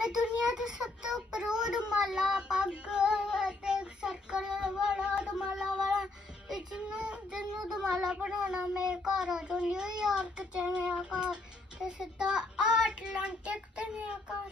ਮੈਂ ਦੁਨੀਆ ਦੇ ਸਭ ਤੋਂ ਉੱਪਰੋਂ ਦਮਾਲਾ ਪੱਗ ਤੇ ਸਰਕਲ ਵਾਲਾ ਦਮਾਲਾ ਵਾਲਾ ਤੇ ਜਿਹਨੂੰ ਜਿਹਨੂੰ ਦਮਾਲਾ ਬਣਾਉਣਾ ਮੇਰੇ ਘਰ ਆ ਜੋ ਨਿਊਯਾਰਕ ਤੇ ਮੇਰਾ ਘਰ ਤੇ ਸਿੱਧਾ ਆਟਲਾਂਟਿਕ ਤੇ ਮੇਰਾ ਘਰ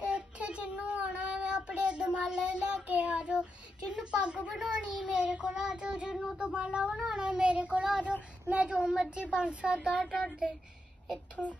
ਤੇ ਇੱਥੇ ਜਿਹਨੂੰ ਆਉਣਾ ਮੈਂ ਆਪਣੇ ਦਮਾਲੇ ਲੈ ਕੇ ਆ ਜਾਓ। ਜਿਹਨੂੰ ਪੱਗ ਬਣਾਉਣੀ ਮੇਰੇ ਕੋਲ ਆ ਜਾਓ। ਜਿਹਨੂੰ ਦਮਾਲਾ ਬਣਾਉਣਾ ਮੇਰੇ ਕੋਲ ਆ ਜਾਓ। ਮੈਂ ਜੋ ਮਰਜ਼ੀ ਬਣ ਸਕਦਾ ਤੁਹਾਡੇ ਇੱਥੋਂ।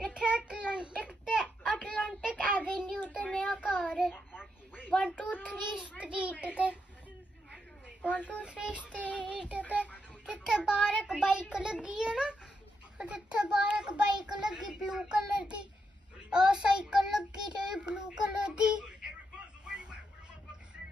ਇੱਥੇ ਅਟਲਾਂਟਿਕ ਤੇ ਅਟਲਾਂਟਿਕ ਐਵੇਨਿਊ ਤੇ ਮੇਰਾ ਘਰ ਹੈ 123 ਸਟਰੀਟ ਤੇ 123 ਸਟਰੀਟ ਤੇ ਜਿੱਥੇ ਬਾਹਰ ਇੱਕ ਬਾਈਕ ਲੱਗੀ ਹੈ ਨਾ ਉਹ ਜਿੱਥੇ ਬਾਹਰ ਇੱਕ ਬਾਈਕ ਲੱਗੀ ਬਲੂ ਕਲਰ ਦੀ ਉਹ ਸਾਈਕਲ ਲੱਗੀ ਰਹੀ ਬਲੂ ਕਲਰ ਦੀ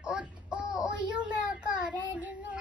ਉਹ ਉਹ ਉਹੀਓ ਮੇਰਾ ਘਰ ਹੈ ਜਿਹਨੂੰ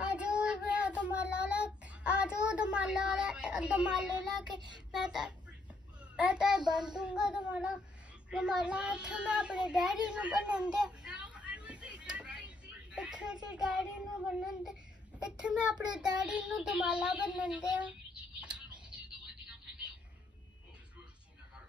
ਆਜੋ ਮੈਂ ਦਮਾਲਾ ਲੈ ਆਜੋ ਦਮਾਲਾ ਲੈ ਦਮਾਲੇ ਲੈ ਕੇ ਮੈਂ ਤਾਂ ਮੈਂ ਤਾਂ ਬਣ ਦੂੰਗਾ ਦਮਾਲਾ ਦਮਾਲਾ ਇੱਥੇ ਮੈਂ ਆਪਣੇ ਡੈਡੀ ਨੂੰ ਬਣਨ ਦੇ ਇੱਥੇ ਜੀ ਡੈਡੀ ਨੂੰ ਬਣਨ ਦੇ ਇੱਥੇ ਮੈਂ ਆਪਣੇ ਡੈਡੀ ਨੂੰ ਦਮਾਲਾ ਬਣਨ ਦੇ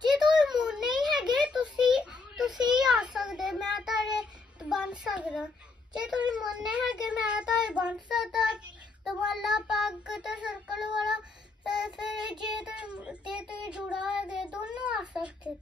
ਜੇ ਤੁਸੀਂ ਮੂੰਹ ਨਹੀਂ ਹੈਗੇ, ਤੁਸੀਂ ਤੁਸੀਂ ਆ ਸਕਦੇ, ਮੈਂ ਤੁਹਾਡੇ ਬਣ ਸਕਦਾ। ਜੇ ਤੁਸੀਂ ਮੂੰਹ ਨਹੀਂ ਹੈਗੇ, ਮੈਂ ਤੁਹਾਡੇ ਬਣ ਸਕਦਾ। ਦਮਾਲਾ ਪੱਗ ਤੇ ਸਰਕਲ ਵਾਲਾ ਫਿਰ ਜੇ ਤੁਸੀਂ ਜੇ ਤੁਸੀਂ ਜੁੜਾ ਹੈਗੇ ਦੋਨੋਂ ਆ ਸਕਦੇ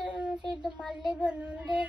ਇੱਥੇ ਇੱਥੇ ਅਸੀਂ ਦਮਾਲੇ ਬਣਾਉਂਦੇ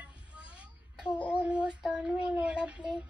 to almost done we know please please